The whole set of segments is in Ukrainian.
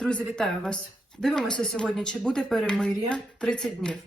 Друзі, вітаю вас! Дивимося сьогодні, чи буде перемир'я 30 днів.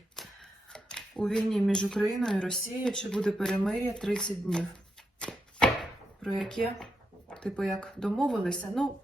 У війні між Україною і Росією, чи буде перемир'я 30 днів. Про яке, типу, як домовилися, ну,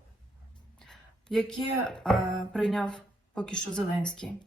яке е, прийняв поки що Зеленський.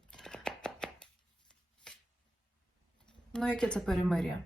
Ну, яке це перемир'я?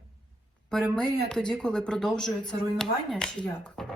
Перемир'я тоді, коли продовжується руйнування, чи як?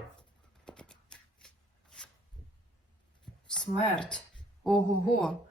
Смерть. Ого-го.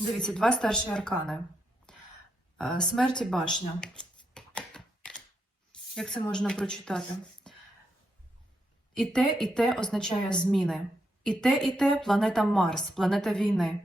Дивіться, два старші аркани. Е, Смерть і башня. Як це можна прочитати? І те, і те означає зміни. І те, і те планета Марс, планета війни.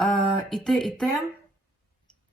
Е, І те, і те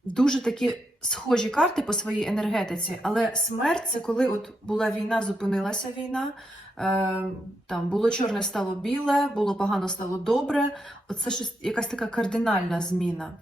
дуже такі схожі карти по своїй енергетиці, але смерть це коли от була війна, зупинилася війна. Е, Там було чорне, стало біле, було погано, стало добре. Оце щось якась така кардинальна зміна.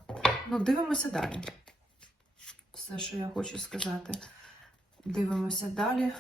Ну, дивимося далі. Все, що я хочу сказати. Дивимося далі.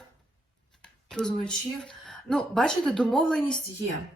Туз мечів. Ну, бачите, домовленість є.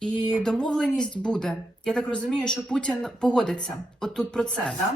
І домовленість буде. Я так розумію, що Путін погодиться. От тут про це, да?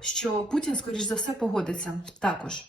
що Путін, скоріш за все, погодиться також.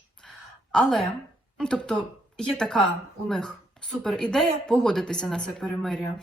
Але, ну, тобто, є така у них супер ідея погодитися на це перемир'я.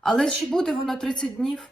Але чи буде воно 30 днів?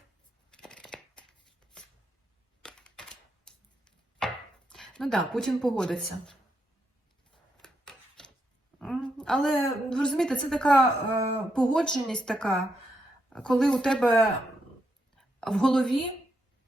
Ну так, да, Путін погодиться. Але ви розумієте, це така е, погодженість така, коли у тебе в голові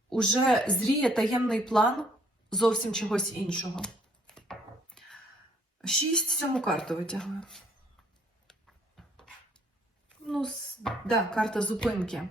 уже зріє таємний план зовсім чогось іншого. Шість сьому карту витягую. Ну, да, карта зупинки.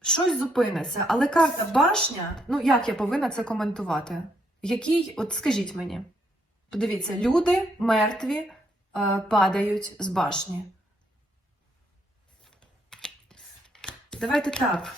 Щось зупиниться, але карта башня, ну як я повинна це коментувати? Який, от скажіть мені, подивіться, люди мертві е, падають з башні. Давайте так.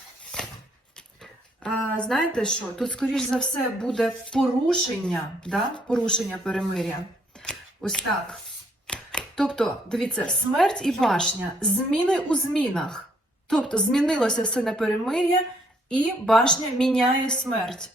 А, знаєте що? Тут, скоріш за все, буде порушення, да? порушення перемиря. Ось так. Тобто, дивіться, смерть і башня, зміни у змінах. Тобто, змінилося все на перемир'я, і башня міняє смерть.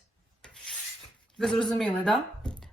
Ви зрозуміли, да?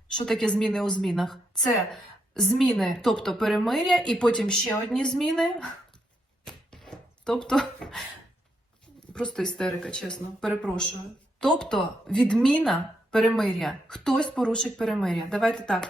Що таке зміни у змінах? Це зміни, тобто перемир'я, і потім ще одні зміни. Тобто, просто істерика, чесно, перепрошую. Тобто, відміна перемир'я. Хтось порушить перемир'я. Давайте так.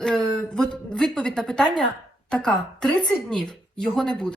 Е, от відповідь на питання така: 30 днів його не буде.